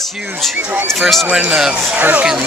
It's huge. First win of Hurricane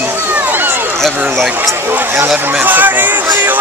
ever, like 11 man football.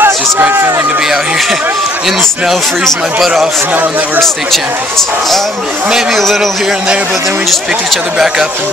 It's just a great feeling to be out here in the snow, freezing my butt off, knowing that we're state champions. Um, maybe a little here and there, but then we just picked each other back up and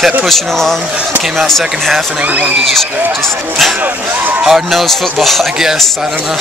kept pushing along. Came out second half, and everyone did just great. Just hard nosed football, I guess. I don't know.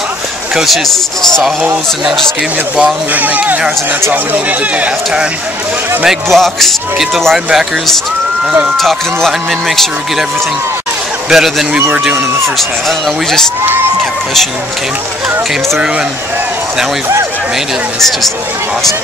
Coaches saw holes and they just gave me the ball, and we were making yards, and that's all we needed to do. Halftime, make blocks, get the linebackers, I don't know, talking to the linemen, make sure we get everything better than we were doing in the first half. I don't know. We just kept pushing, came came through, and now we've made it, and it's just awesome.